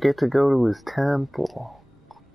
Get to go to his temple.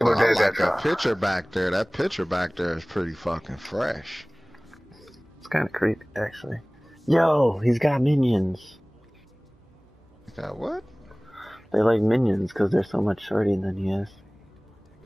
Well, oh, I like that picture back there. That picture back there is pretty fucking fresh. It's kind of creepy, actually. Yo, he's got minions. Got what? They like minions because they're so much shorter than he is.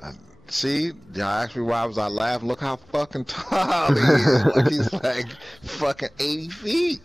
Uh, see, y'all asked me why was I laughing. Look how fucking tall he is. he's like fucking 80 feet.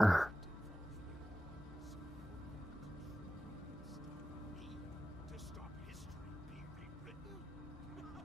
Uh.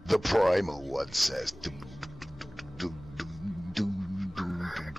The primal one says.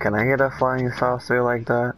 Can I get a flying saucer like that?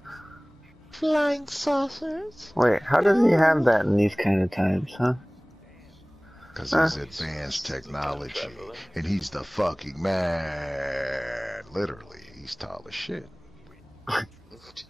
Flying saucers? Wait, how does he have that in these kind of times, huh? Because huh? he's advanced technology, and he's the fucking man. Literally, he's tall as shit.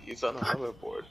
he's on a hoverboard.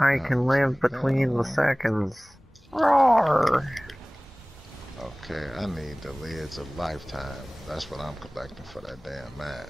I oh, can live between the uh, seconds. Roar! Okay, I need the lids of lifetime. That's what I'm collecting for that damn man.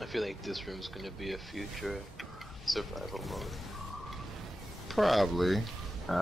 I feel like this room's gonna be a future survival mode. Probably. Uh,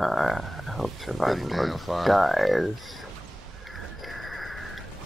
I hope survival mode dies.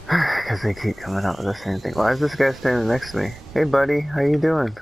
Because they keep coming out with the same thing. Why is this guy standing next to me? Hey buddy, how you doing?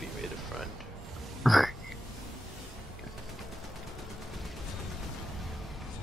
Be made a friend.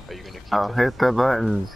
Are you gonna keep I'll it? hit the buttons.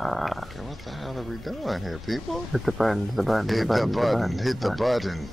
Uh, okay, what the hell are we doing here, people? Hit the button, the button, hit the button, the button, the button hit the button.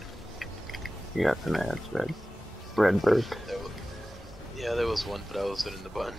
You got some ads, Red. Redbird. Was, yeah, there was one, but I was hitting the button.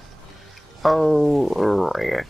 Oh, right.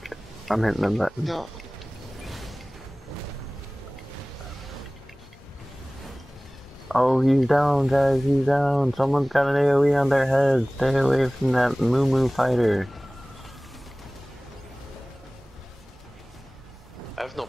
I'm hitting the button. No, Oh, he's down, guys, he's down. Someone's got an AoE on their head. Stay away from that Moo Moo fighter.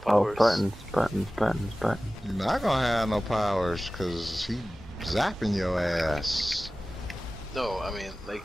Oh, buttons, buttons, buttons, buttons. You're not gonna have no powers, cause he zapping your ass. No, I mean, like,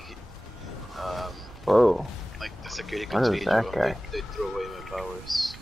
um... Whoa. Like, the security what is that guy? They, they throw away my powers.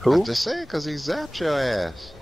Who? I just saying, cause he zapped your ass.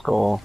skull.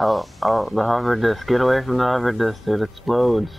Oh, oh, the hover disc. Get away from the hover disc. It explodes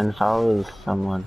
and follows someone.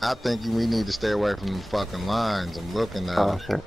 I think we need to stay away from the fucking lines. I'm looking at Oh, shit.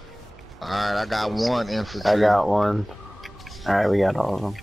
Alright, I got one infantry. I got one. Alright, we got all of them.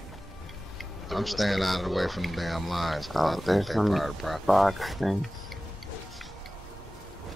I'm staying out of the way from the damn lines. Oh, there's some box things.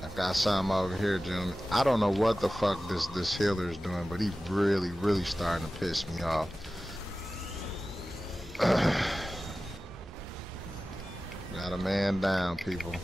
I got some over here, gentlemen. I don't know what the fuck this this healer is doing, but he's really, really starting to piss me off. got a man down, people.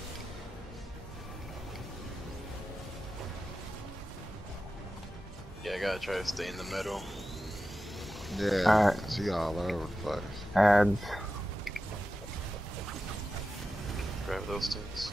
Yeah, I gotta try to stay in the middle. Yeah, Alright. see all over the place. Ads. Grab those things.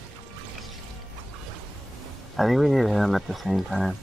I think we need to hit them at the same time.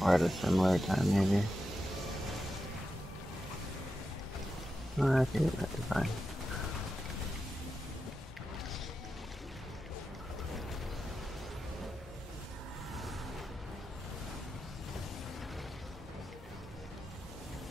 Or at a similar time, maybe. I think it might fine.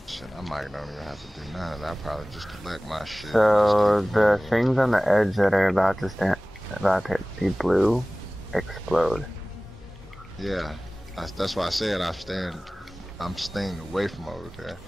Shit, I might not even have to do none of that. I'll probably just collect my shit. So the things on the edge that are about to stand, about to be blue, explode. Yeah, that's, that's why I said I stand. I'm staying away from over there.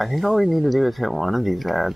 I think all we need to do is hit one of these ads.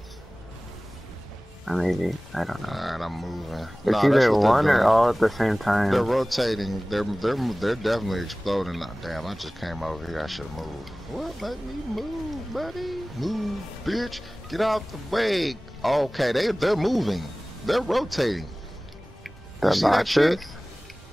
Or maybe I don't know. Alright, I'm moving. It's no, either one or all at the same time. They're rotating. They're they're they're definitely exploding. Damn, I just came over here. I should move. What? Let me move, buddy. Move, bitch. Get out the way. Okay, they they're moving. They're rotating. The you boxes?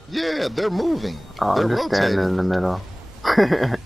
Yeah, they're moving. Oh, they're I'm just rotating. standing in the middle.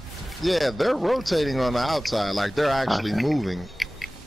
Yeah, they're rotating on the outside, like they're actually okay. moving.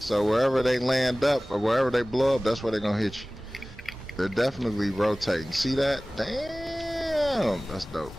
So wherever they land up or wherever they blow up, that's where they're gonna hit you. They're definitely rotating. See that? Damn, that's dope.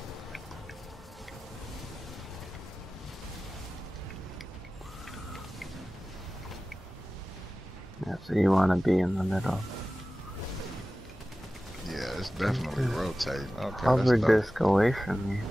Yeah, so you want to be in the middle. Yeah, it's definitely rotating. Okay, Hover disc away from you.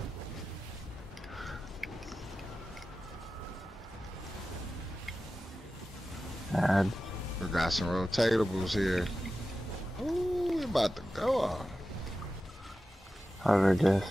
Add. We got some rotatables here. Ooh, we about to go off. Hover disc.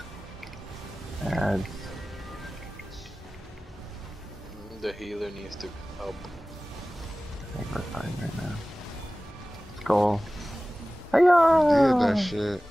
Add. The healer needs to help. I think we're fine right now. Skull. Did Hiya! that shit.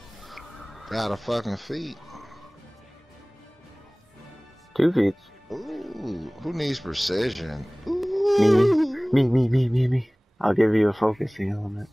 Got a fucking feet. Two feet. Ooh, who needs precision? Ooh. Me, me, me, me, me. Me. I'll give you a focusing element.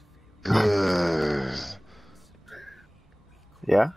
Yeah?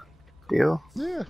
Deal? Yeah.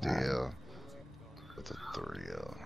Deal. With a thrill.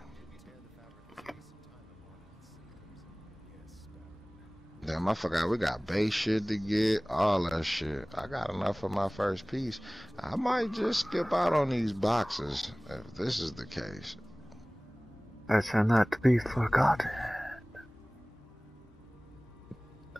Damn, I forgot we got base shit to get, all that shit. I got enough for my first piece. I might just skip out on these boxes if this is the case. Better not to be forgotten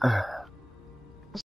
uh,